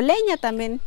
leña también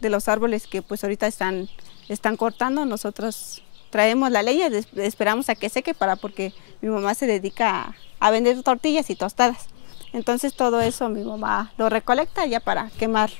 de los árboles que pues ahorita están, están cortando. Nosotros traemos la leña esperamos a que seque para porque mi mamá se dedica a, vender tortillas y tostadas. Entonces todo eso mi mamá lo recolecta ya para quemarlo.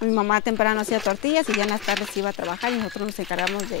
Mi mamá temprano hacía tortillas y ya en las tardes iba a trabajar y nosotros nos encargamos de,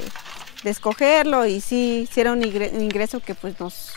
escogerlo y sí, sí, era un ingreso que pues nos,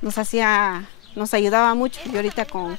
nos hacía, nos ayudaba mucho. Y ahorita con,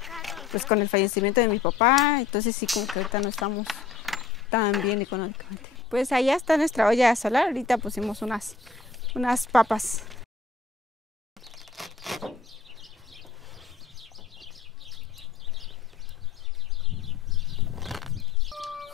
pues con el fallecimiento de mi papá, entonces sí como que ahorita no estamos tan bien económicamente. Pues allá está nuestra olla solar, ahorita pusimos unas, unas papas.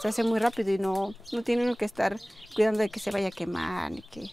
se hace muy rápido y no, no tiene uno que estar cuidando de que se vaya a quemar. Ni que...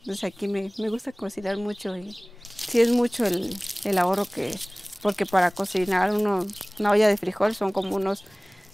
Entonces aquí me, me gusta cocinar mucho y sí es mucho el, el ahorro que, porque para cocinar uno, una olla de frijol son como unos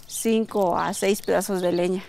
5 a 6 pedazos de leña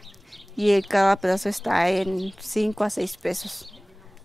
y cada pedazo está en 5 a 6 pesos.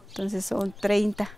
Entonces son 30,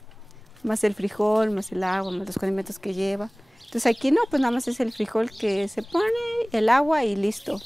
más el frijol, más el agua, más los condimentos que lleva. Entonces aquí no, pues nada más es el frijol que se pone, el agua y listo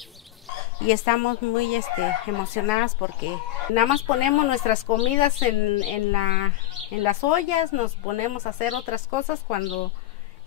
y estamos muy este, emocionadas porque nada más ponemos nuestras comidas en, en, la, en las ollas, nos ponemos a hacer otras cosas cuando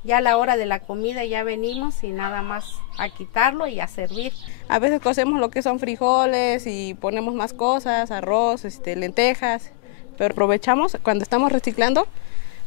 ya a la hora de la comida ya venimos y nada más a quitarlo y a servir. A veces cocemos lo que son frijoles y ponemos más cosas, arroz, este, lentejas, pero aprovechamos cuando estamos reciclando,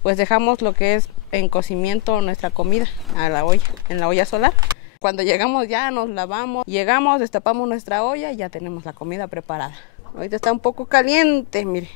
pues dejamos lo que es en cocimiento nuestra comida a la olla, en la olla solar. Cuando llegamos ya nos lavamos, llegamos, destapamos nuestra olla y ya tenemos la comida preparada. Ahorita está un poco caliente, mire.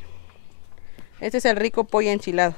Este es el rico pollo enchilado.